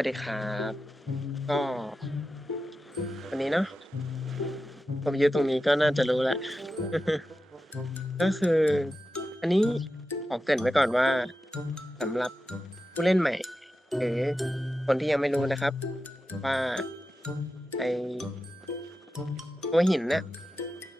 วัสดีครับ ก็วันนี้เนาะผมยืนตรงนี้ก็น่าจะรู้แหละก็คือ อันนี้ขอเกริ่นไว้ก่อนว่าสำหรับผู้เล่นใหม่ หรือคนที่ยังไม่รู้นะครับ ว่าไอตัวหินเนี่ย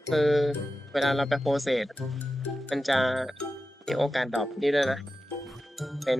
คือเวลาเราไปโปรเซสมันจะมีโอกาสดรอปนี่ด้วยนะ เป็น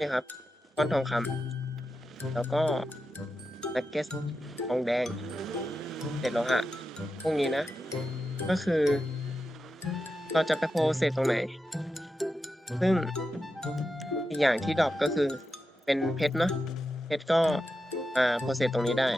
นี่ครับ ก้อนทองคำแล้วก็นักเก็ตทองแดงเศษโลหะพวกนี้นะ ก็คือ เราจะไปโปรเซสตรงไหน ซึ่งอีกอย่างที่ดรอปก็คือเป็นเพชรเนาะเพชรก็อ่าโปรเซสตรงนี้ได้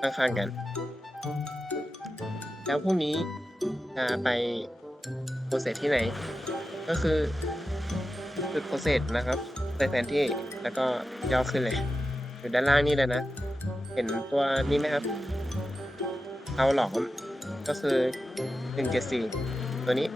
ข้างๆกัน แล้วพวกนี้จะไปโปรเซสที่ไหน ก็คือจุดโปรเซสนะครับ ในแผนที่แล้วก็ย่อขึ้นเลย อยู่ด้านล่างนี่เลยนะ เห็นตัวนี้ไหมครับเตาหลอมก็คือ 174 ตัวนี้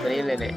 ตัวนี้เลยเนี่ย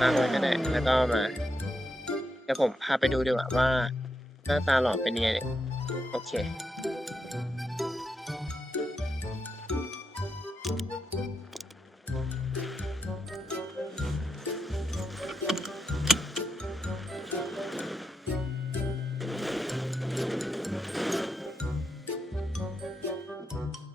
มาไว้ก็ได้แล้วก็มาเดี๋ยวผมพาไปดูดีกว่าว่าหน้าตาหลอมเป็นยังไงเนี่ยโอเค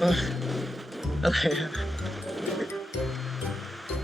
อะไรอะ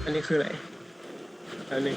อันนี้คืออะไรอันนี้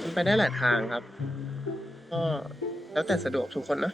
มันไปได้หลายทางครับ ก็แล้วแต่สะดวกทุกคนนะ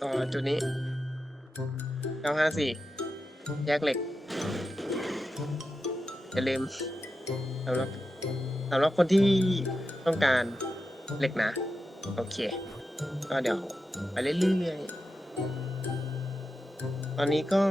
ก็จุดนี้ 954 แยกเหล็ก อย่าลืมสำหรับ สำหรับคนที่ต้องการเหล็กนะ โอเค ก็เดี๋ยวไปเรื่อยๆตอนนี้ก็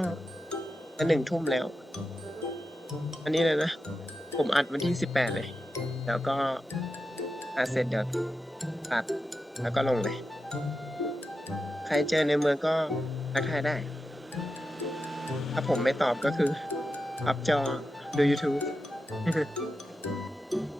จะหนึ่งทุ่มแล้ว อันนี้เลยนะ ผมอัดวันที่สิบแปดเลย แล้วก็อัดเสร็จเดี๋ยวตัดแล้วก็ลงเลย ใครเจอในเมืองก็ทักทายได้ ถ้าผมไม่ตอบก็คือ อัพจอดู YouTube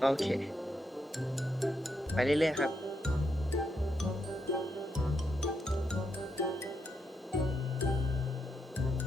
โอเค ไปเรื่อยๆครับ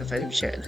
ไฟฉุกเฉิน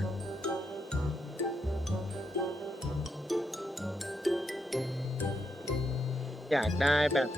อยากได้แบบ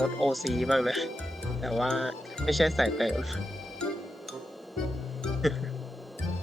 รถ OC บ้างนะ แต่ว่าไม่ใช่ใส่เติม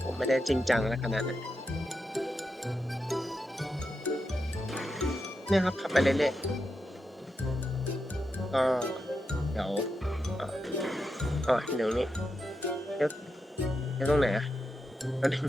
ผมไม่ได้จริงจังแล้วขนาดนั้น เนี่ยครับขับไปเรื่อยๆก็เดี๋ยวอ๋อเดี๋ยวนี้เดี๋ยวเดี๋ยวตรงไหนอะตอนนี้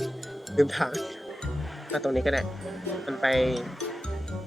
ลืมทางมาตรงนี้ก็ได้ มันไป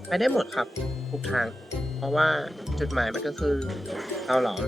ไปได้หมดครับทุกทาง เพราะว่าจุดหมายมันก็คือเตาหลอม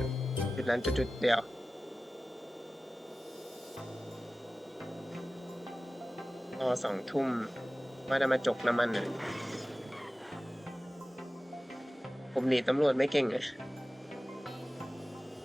จุดนั้นจุดจุดๆเดียวพอสองทุ่มว่าจะมาจกน้ำมันเนี่ย ผมหนีตำรวจไม่เก่งเลย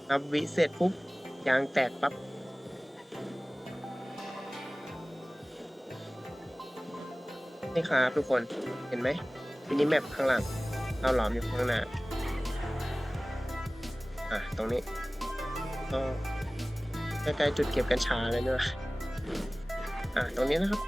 นับวิเสร็จปุ๊บยางแตกปั๊บนี่ครับทุกคนเห็นไหมมินิแมปข้างหลังเราหลอมอยู่ข้างหน้า อะ ตรงนี้ก็ใกล้ๆจุดเก็บกัญชาเลยเนอะอะ ตรงนี้นะครับ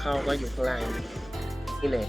เข้าก็อยู่ข้างล่างนี่เลย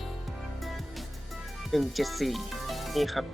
หนึ่งเจ็ดสี่นี่ครับ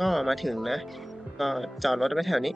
ก็มาถึงนะ ก็จอดรถไว้แถวนี้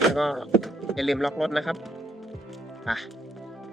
แล้วก็อย่าลืมล็อกรถนะครับอะ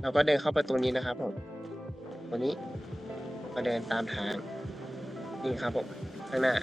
เราก็เดินเข้าประตูนี้นะครับผมตัวนี้ก็เดินตามทาง นี่ครับผมข้างหน้า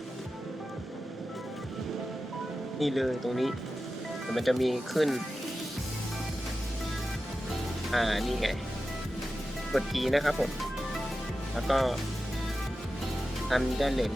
นี่เลยตรงนี้มันจะมีขึ้น อ่า นี่ไง กด E นะครับผม แล้วก็ทำได้เลย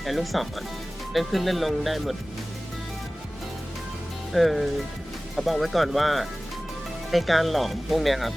ใช้ลูกศรเลื่อนขึ้นเลื่อนลงได้หมด เออเขาบอกไว้ก่อนว่าในการหลอมพวกเนี้ยครับ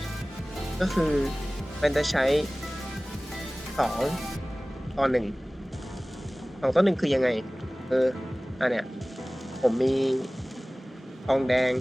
ก็คือมันจะใช้สองต่อหนึ่งสองต่อหนึ่งคือยังไง เอออันเนี้ยผมมีทองแดง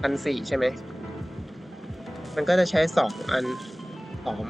พันสี่ใช่ไหม มันก็จะใช้สองอันสอง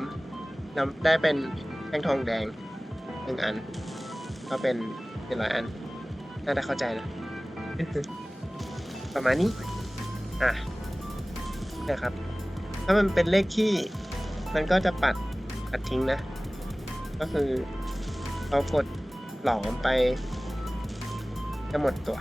นำได้เป็นแท่งทองแดงหนึ่งอัน ก็เป็นหนึ่งร้อยอัน น่าจะเข้าใจนะ ประมาณนี้ อะนะครับ ถ้ามันเป็นเลขที่มันก็จะปัดปัดทิ้งนะ ก็คือเรากดหลอมไปจะหมดตัว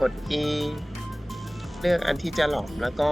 กด E เลือกอันที่จะหลอมแล้วก็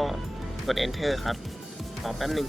กด enter ครับรอแป๊บหนึ่ง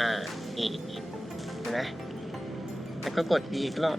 อ่านี่เห็นไหมแล้วก็กด E อีกรอบ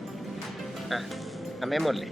อะทำให้หมดเลย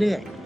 เรื่อยๆ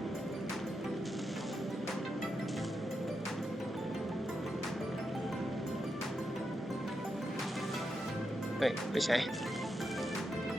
เฮ้ยไม่ใช่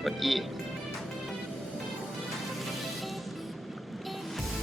กด E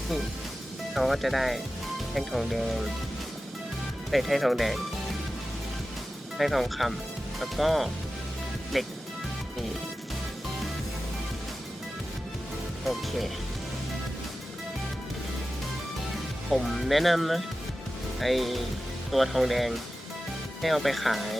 นี่เราก็จะได้ แท่งทองแดงได้แท่งทองแดงแท่งทองคำแล้วก็เหล็กนี่โอเค ผมแนะนำนะไอตัวทองแดงให้เอาไปขาย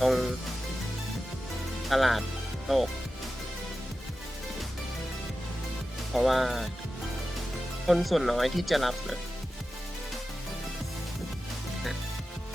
ตรงตลาดโลก เพราะว่าคนส่วนน้อยที่จะรับนะ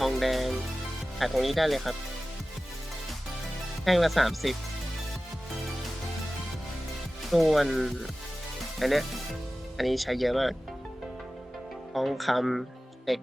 ทองแดง ขายตรงนี้ได้เลยครับแท่งละสามสิบส่วนอันเนี้ยอันนี้ใช้เยอะมาก ทองคำเหล็ก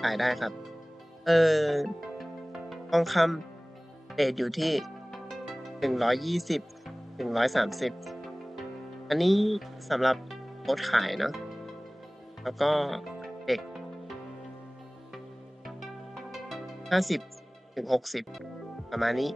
ขายได้ครับ เออทองคำเรทอยู่ที่หนึ่งร้อยยี่สิบถึงร้อยสามสิบอันนี้สำหรับโพสขายเนาะแล้วก็เด็ก ห้าสิบถึงหกสิบประมาณนี้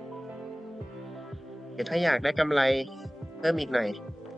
เดี๋ยวถ้าอยากได้กำไรเพิ่มอีกหน่อย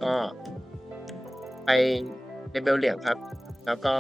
ก็ไปเลเบลเหลี่ยมครับ แล้วก็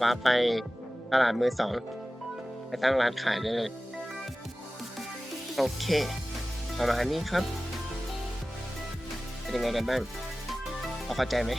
ว้าไปตลาดมือสอง ไปตั้งร้านขายได้เลย โอเค ประมาณนี้ครับ เป็นยังไงกันบ้างพอเข้าใจไหม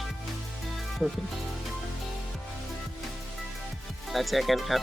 แล้วเจอกันครับ